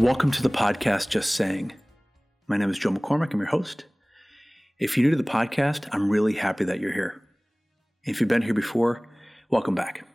Welcome to the podcast Just Saying. My name is Joe McCormack. I'm your host. If you're new to the podcast, I'm really happy that you're here. If you've been here before, welcome back.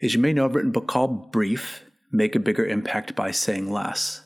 As you may know, I've written a book called Brief Make a Bigger Impact by Saying Less.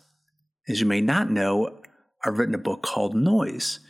As you may not know, I've written a book called Noise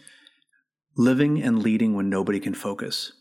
Living and Leading When Nobody Can Focus.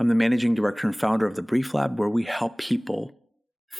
I'm the managing director and founder of the Brief Lab, where we help people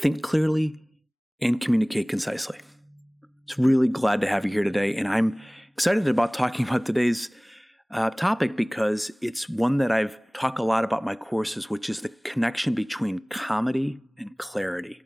think clearly and communicate concisely. It's really glad to have you here today, and I'm excited about talking about today's uh, topic because it's one that I've talked a lot about my courses, which is the connection between comedy and clarity.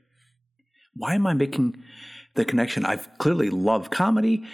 Why am I making the connection? I've clearly love comedy,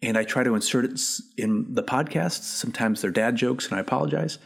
and I try to insert it in the podcasts. Sometimes they're dad jokes, and I apologize.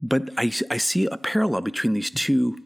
But I, I see a parallel between these two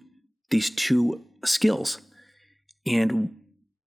these two skills. And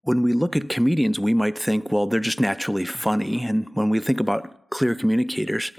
when we look at comedians, we might think, well, they're just naturally funny. And when we think about clear communicators,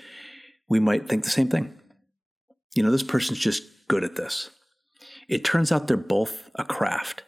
we might think the same thing. You know, this person's just good at this. It turns out they're both a craft.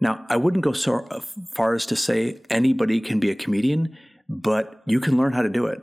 Now, I wouldn't go so uh, far as to say anybody can be a comedian, but you can learn how to do it.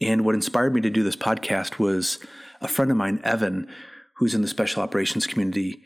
And what inspired me to do this podcast was a friend of mine, Evan, who's in the special operations community.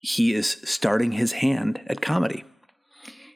He is starting his hand at comedy.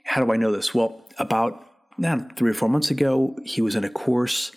How do I know this? Well, about now, three or four months ago, he was in a course,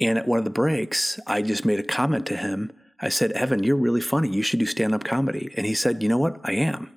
and at one of the breaks, I just made a comment to him. I said, Evan, you're really funny. You should do stand up comedy. And he said, You know what? I am.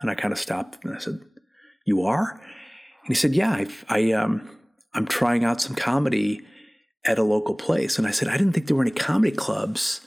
And I kind of stopped and I said, You are? And he said, Yeah, I, I um, I'm trying out some comedy at a local place. And I said, I didn't think there were any comedy clubs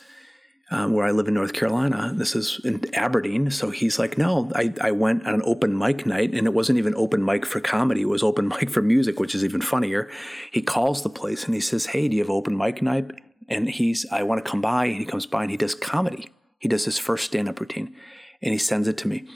um, where I live in North Carolina. This is in Aberdeen. So he's like, no, I, I went on an open mic night and it wasn't even open mic for comedy. It was open mic for music, which is even funnier. He calls the place and he says, hey, do you have open mic night? And he's, I want to come by. And he comes by and he does comedy. He does his first stand up routine and he sends it to me.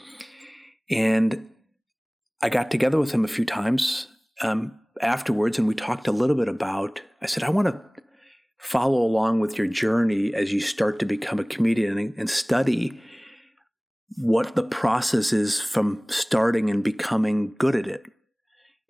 And I got together with him a few times um, afterwards and we talked a little bit about, I said, I want to follow along with your journey as you start to become a comedian and, study what the process is from starting and becoming good at it.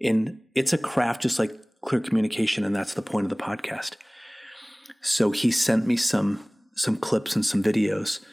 And it's a craft just like clear communication, and that's the point of the podcast. So he sent me some some clips and some videos.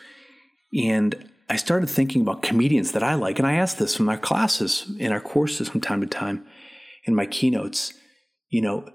And I started thinking about comedians that I like. And I asked this from our classes in our courses from time to time in my keynotes. You know,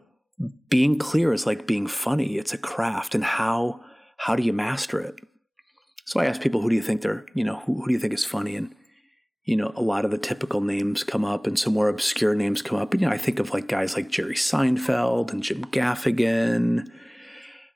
being clear is like being funny. It's a craft, and how how do you master it? So I ask people, who do you think they're, you know, who, who do you think is funny? And you know, a lot of the typical names come up, and some more obscure names come up. And you know, I think of like guys like Jerry Seinfeld and Jim Gaffigan.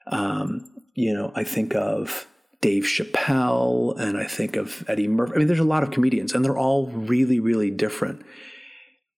Um, you know, I think of Dave Chappelle, and I think of Eddie Murphy. I mean, there's a lot of comedians, and they're all really, really different.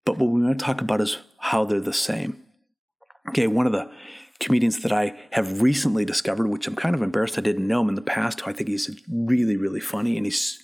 But what we want to talk about is how they're the same. Okay, one of the comedians that I have recently discovered, which I'm kind of embarrassed I didn't know him in the past, who I think he's really, really funny, and he's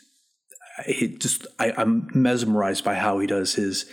he just I, I'm mesmerized by how he does his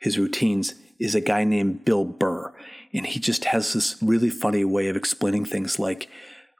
his routines. Is a guy named Bill Burr, and he just has this really funny way of explaining things. Like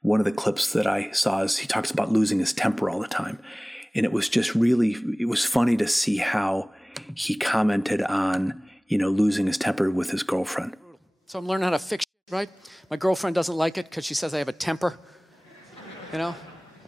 one of the clips that I saw is he talks about losing his temper all the time, and it was just really it was funny to see how he commented on you know losing his temper with his girlfriend so I'm learning how to fix shit, right? My girlfriend doesn't like it because she says I have a temper. You know?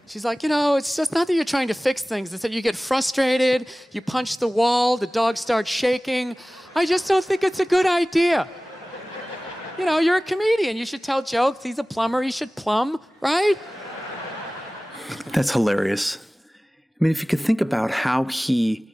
She's like, you know, it's just not that you're trying to fix things, it's that you get frustrated, you punch the wall, the dog starts shaking. I just don't think it's a good idea. You know, you're a comedian. You should tell jokes. He's a plumber. He should plumb, right? That's hilarious. I mean, if you could think about how he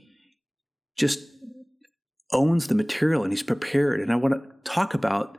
just owns the material and he's prepared. And I want to talk about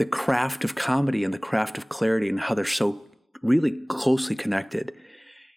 the craft of comedy and the craft of clarity and how they're so really closely connected.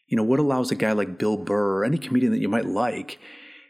You know, what allows a guy like Bill Burr or any comedian that you might like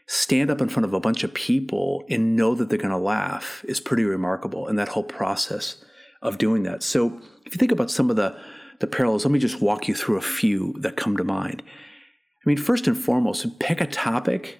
stand up in front of a bunch of people and know that they're going to laugh is pretty remarkable. And that whole process of doing that. So if you think about some of the the parallels, let me just walk you through a few that come to mind. I mean, first and foremost, pick a topic,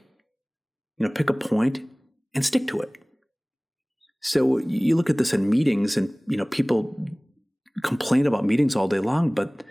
you know, pick a point and stick to it. So you look at this in meetings, and you know people complain about meetings all day long, but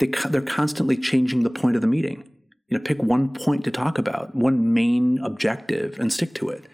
they they're constantly changing the point of the meeting. You know, pick one point to talk about, one main objective, and stick to it.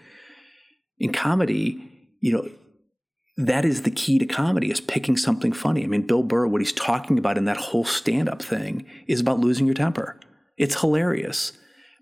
in comedy, you know, that is the key to comedy is picking something funny. I mean, Bill Burr, what he's talking about in that whole stand-up thing is about losing your temper. It's hilarious.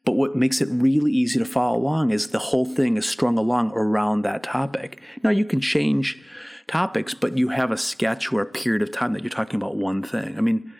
But what makes it really easy to follow along is the whole thing is strung along around that topic. Now you can change topics, but you have a sketch or a period of time that you're talking about one thing. I mean,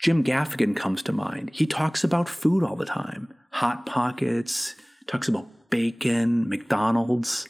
Jim Gaffigan comes to mind. He talks about food all the time. Hot pockets, talks about bacon, McDonald's.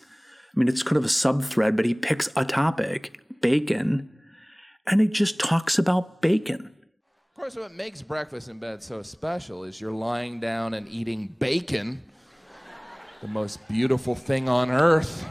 I mean, it's kind of a sub thread, but he picks a topic, bacon, and he just talks about bacon. Of course, what makes breakfast in bed so special is you're lying down and eating bacon, the most beautiful thing on earth.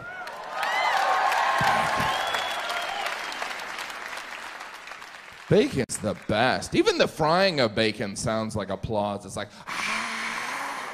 Bacon's the best. Even the frying of bacon sounds like applause. It's like, ah,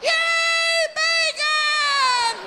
yay, bacon!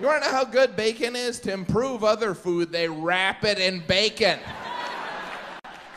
You wanna know how good bacon is? To improve other food, they wrap it in bacon.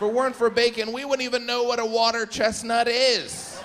If it weren't for bacon, we wouldn't even know what a water chestnut is.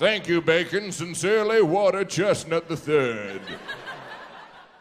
Thank you, bacon. Sincerely, Water Chestnut the Third.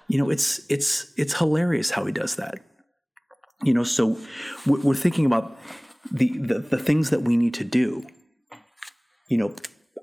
You know, it's it's it's hilarious how he does that. You know, so we're thinking about the, the, the things that we need to do. You know,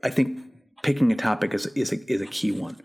I think picking a topic is is a, is a key one.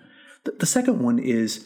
The, the second one is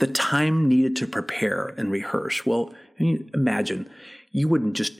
the time needed to prepare and rehearse. Well, I mean, imagine you wouldn't just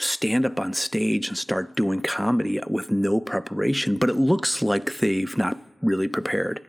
stand up on stage and start doing comedy with no preparation, but it looks like they've not really prepared.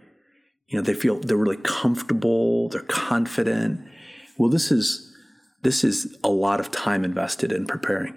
You know, they feel they're really comfortable, they're confident. Well, this is this is a lot of time invested in preparing.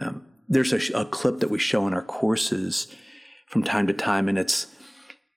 Um, there's a, a, clip that we show in our courses from time to time, and it's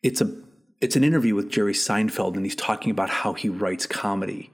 it's a it's an interview with Jerry Seinfeld, and he's talking about how he writes comedy,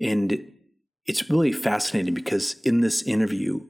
and it's really fascinating because in this interview,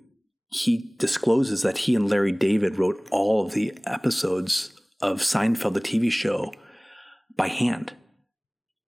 he discloses that he and Larry David wrote all of the episodes of Seinfeld, the TV show, by hand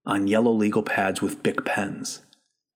on yellow legal pads with Bic pens.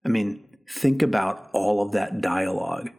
I mean, think about all of that dialogue.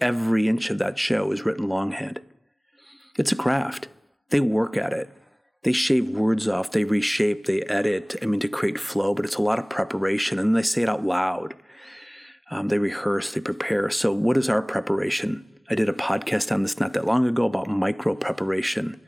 Every inch of that show is written longhand. It's a craft. They work at it. They shave words off, they reshape, they edit, I mean, to create flow, but it's a lot of preparation. And they say it out loud. Um, they rehearse, they prepare. So, what is our preparation? I did a podcast on this not that long ago about micro preparation.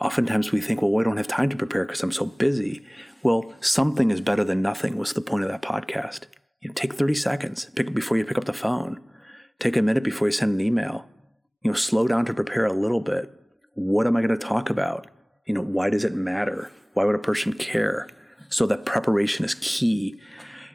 Oftentimes we think, well, we don't have time to prepare because I'm so busy. Well, something is better than nothing was the point of that podcast. You know, take 30 seconds pick, before you pick up the phone. Take a minute before you send an email. You know, slow down to prepare a little bit. What am I going to talk about? You know, why does it matter? Why would a person care? So that preparation is key.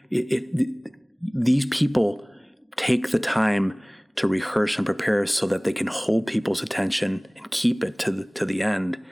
It, it, these people take the time to rehearse and prepare so that they can hold people's attention and keep it to the, to the end.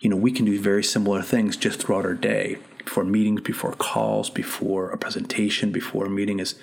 You know, we can do very similar things just throughout our day before meetings, before calls, before a presentation, before a meeting is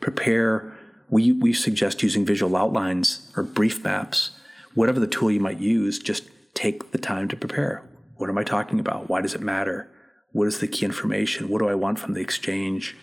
prepare. We, we suggest using visual outlines or brief maps, whatever the tool you might use, just take the time to prepare. What am I talking about? Why does it matter? What is the key information? What do I want from the exchange?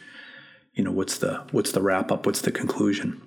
You know, what's the what's the wrap up? What's the conclusion?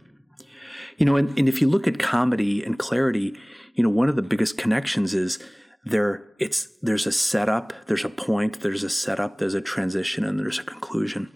You know, and, and if you look at comedy and clarity, you know, one of the biggest connections is there it's there's a setup there's a point there's a setup there's a transition and there's a conclusion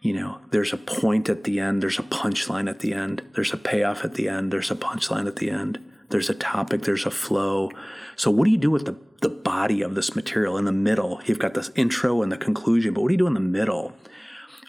you know there's a point at the end there's a punchline at the end there's a payoff at the end there's a punchline at the end there's a topic there's a flow so what do you do with the, the body of this material in the middle you've got this intro and the conclusion but what do you do in the middle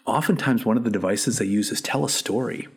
oftentimes one of the devices they use is tell a story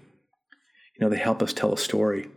you know they help us tell a story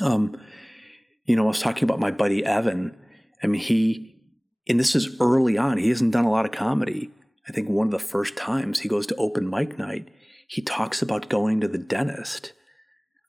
um, you know, I was talking about my buddy Evan. I mean, he, and this is early on, he hasn't done a lot of comedy. I think one of the first times he goes to open mic night, he talks about going to the dentist.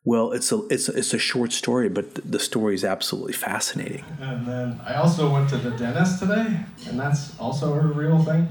Well, it's a it's a, it's a short story, but the story is absolutely fascinating. And then I also went to the dentist today, and that's also a real thing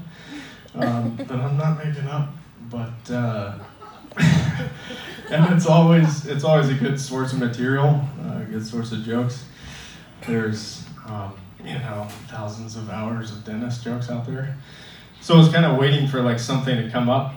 um, that I'm not making up. But uh, and it's always it's always a good source of material, uh, a good source of jokes. There's um, you know thousands of hours of dentist jokes out there, so I was kind of waiting for like something to come up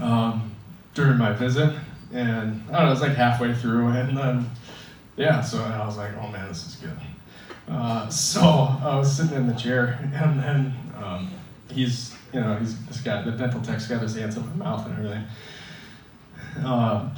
um, during my visit, and I don't know, it was like halfway through, and then yeah, so I was like, oh man, this is good. Uh, so I was sitting in the chair, and then um, he's, you know, he's this guy, the dental tech's got his hands in my mouth and everything. Uh,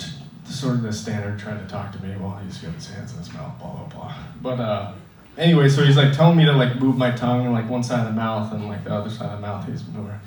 sort of the standard trying to talk to me while he's got his hands in his mouth, blah blah blah. But uh, anyway, so he's like telling me to like move my tongue like one side of the mouth and like the other side of the mouth. He's moving,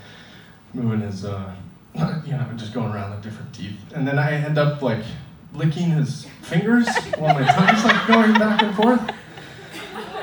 moving his, uh, you know, just going around the different teeth. And then I end up like licking his fingers while my tongue's like going back and forth.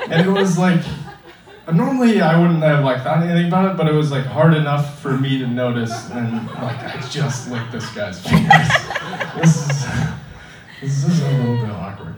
And it was like normally I wouldn't have like thought anything about it, but it was like hard enough for me to notice and like I just licked this guy's fingers. this is this is a little bit awkward.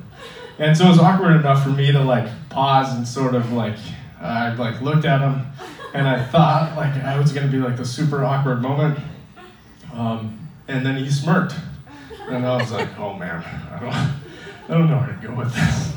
And so it was awkward enough for me to like pause and sort of like I like looked at him and I thought like I was gonna be like the super awkward moment. Um, and then he smirked. And I was like, oh man, I don't I don't know where to go with this.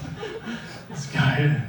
This guy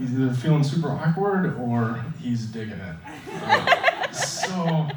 he's either feeling super awkward or he's digging it. Uh, so,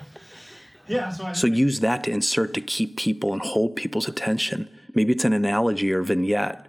yeah. So, I, So use that to insert to keep people and hold people's attention. Maybe it's an analogy or vignette,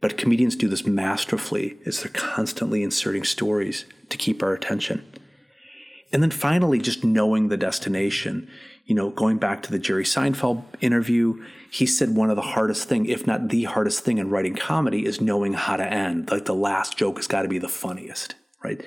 but comedians do this masterfully as they're constantly inserting stories to keep our attention. And then finally, just knowing the destination. You know, going back to the Jerry Seinfeld interview, he said one of the hardest thing, if not the hardest thing in writing comedy, is knowing how to end. Like the last joke has got to be the funniest, right?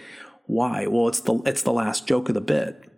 Why? Well, it's the it's the last joke of the bit,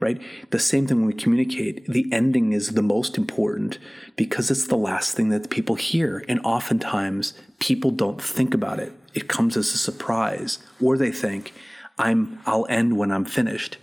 right? The same thing when we communicate. The ending is the most important because it's the last thing that people hear, and oftentimes people don't think about it. It comes as a surprise, or they think, "I'm I'll end when I'm finished."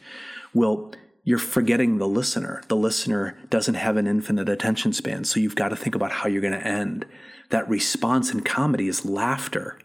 Well, you're forgetting the listener. The listener doesn't have an infinite attention span, so you've got to think about how you're going to end. That response in comedy is laughter.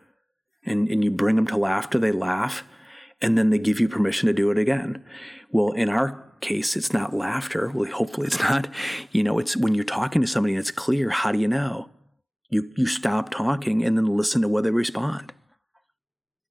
And, and you bring them to laughter, they laugh, and then they give you permission to do it again. Well, in our case, it's not laughter. Well, hopefully it's not. You know, it's when you're talking to somebody and it's clear, how do you know? You, you stop talking and then listen to whether they respond.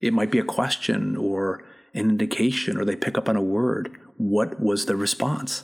It might be a question or an indication, or they pick up on a word. What was the response?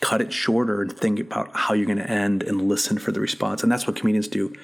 Cut it shorter and think about how you're going to end and listen for the response. And that's what comedians do.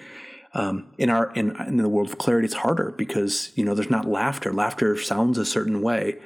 Um, in our in, in the world of clarity, it's harder because you know there's not laughter. Laughter sounds a certain way.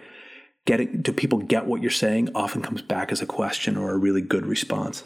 Getting do people get what you're saying? Often comes back as a question or a really good response.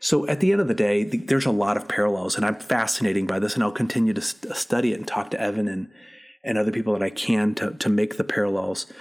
So at the end of the day, th- there's a lot of parallels, and I'm fascinating by this, and I'll continue to st- study it and talk to Evan and and other people that I can to to make the parallels.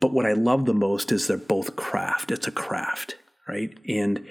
But what I love the most is they're both craft. It's a craft, right? And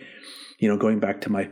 you know, going back to my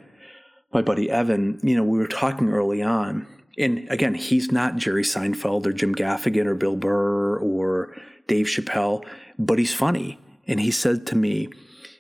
my buddy Evan, you know, we were talking early on, and again, he's not Jerry Seinfeld or Jim Gaffigan or Bill Burr or Dave Chappelle, but he's funny. And he said to me,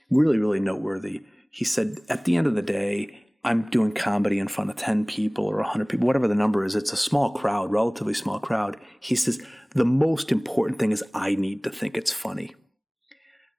really, really noteworthy. He said, at the end of the day, I'm doing comedy in front of 10 people or 100 people, whatever the number is. It's a small crowd, relatively small crowd. He says, the most important thing is I need to think it's funny.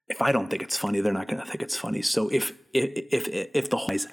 If I don't think it's funny, they're not going to think it's funny. So if, if, if, if the whole is,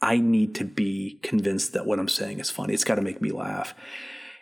I need to be convinced that what I'm saying is funny. It's got to make me laugh.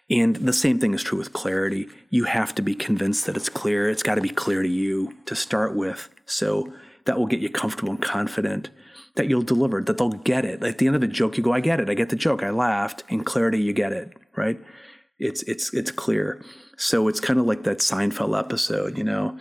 And the same thing is true with clarity. You have to be convinced that it's clear. It's got to be clear to you to start with. So that will get you comfortable and confident that you'll deliver, that they'll get it. At the end of the joke, you go, I get it. I get the joke. I laughed. In clarity, you get it, right? It's it's it's clear. So it's kind of like that Seinfeld episode, you know.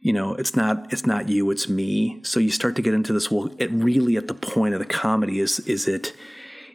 You know, it's not it's not you, it's me. So you start to get into this. Well, it really at the point of the comedy is is it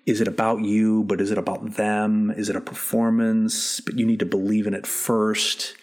is it about you, but is it about them? Is it a performance? But you need to believe in it first.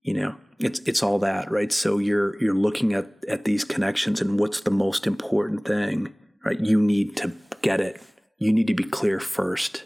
You know, it's it's all that, right? So you're you're looking at at these connections and what's the most important thing, right? You need to get it. You need to be clear first.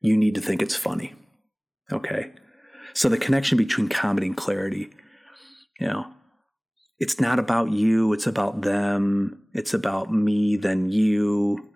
You need to think it's funny. Okay. So the connection between comedy and clarity, you know, it's not about you, it's about them, it's about me, then you.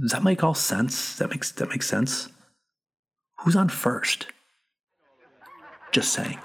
Does that make all sense? That makes that makes sense? Who's on first? Just saying.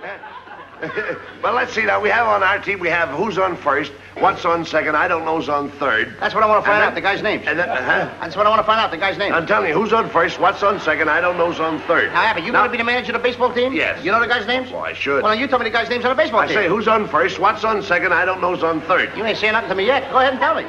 well, let's see now. We have on our team, we have who's on first, what's on second, I don't know's on third. That's what I want to find And out, the guy's name. And then, uh-huh. That's what I want to find out, the guy's name. I'm telling you, who's on first, what's on second, I don't know's on third. Now, Abbott, you Now- want to be the manager of the baseball team? Yes. You know the guy's names? Well, I should. Well, now you tell me the guy's names on the baseball I team. say, who's on first, what's on second, I don't know's on third. You ain't saying nothing to me yet. Go ahead and tell me.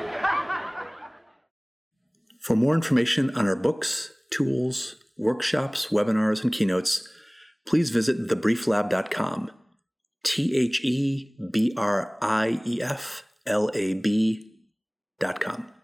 For more information on our books, tools, workshops, webinars, and keynotes, please visit thebrieflab.com. T H E B R I E F L A B dot com.